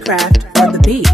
Masterkraft on the beat.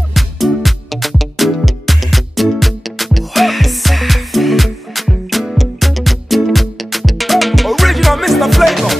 Original Mr. Flavour.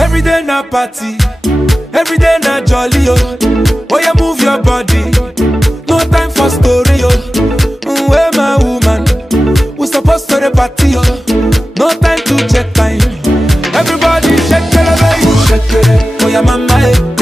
Every day na party, every day na jolly oh. Oh yeah, move your body. No time for story oh. Mm, Where my woman? We supposed to the party oh. No time to check time. Everybody shake it, baby. Shake it. Oh yeah, mama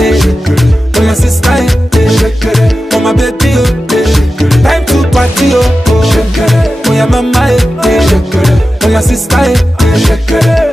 yeah, mama eh, eh. Yeah, sister eh,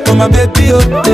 eh. My baby eh.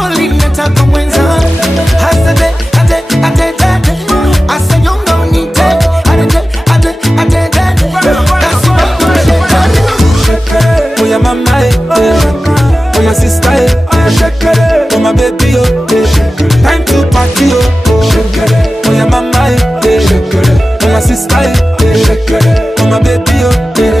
Eh. Oh yeah, sister eh. Oh my baby oh. eh.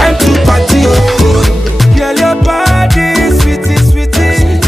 Oh. oh. Girl, your body sweetie, sweetie,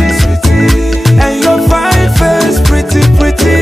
and your fine face pretty, pretty.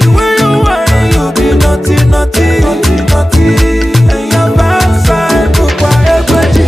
The way you whine, you be naughty, naughty, naughty, and your backside bukwa egweji.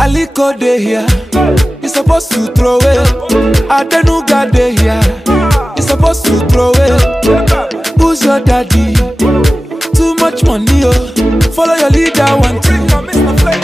Aliko dey here, you supposed to throw it. Adenuga dey here, you supposed to throw it. Who's your daddy? Too much money, oh. Follow your leader, one two.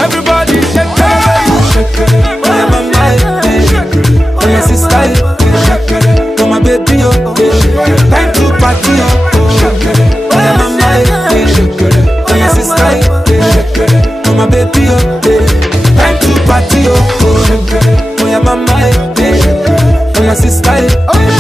Everybody shake it, shake it. Oh yeah, mama, eh, eh. oh yeah, sister, eh. oh my baby, oh. eh. Time to party, oh. oh yeah, mama, eh, eh. oh yeah, sister, eh. oh my baby, oh. eh. Time to party, oh. oh yeah, mama, eh, eh. oh yeah, sister, eh.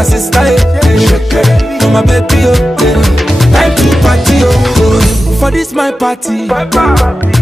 Yeah, sister, eh. Oh my baby, oh. eh. Time to party, oh. For this my party,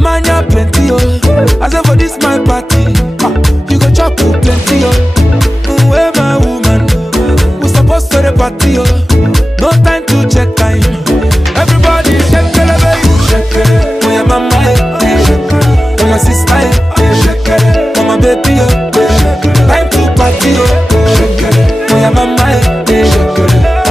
man ya plenty, oh. I say for this my party, ah, you go chop plenty, oh.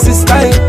Sister,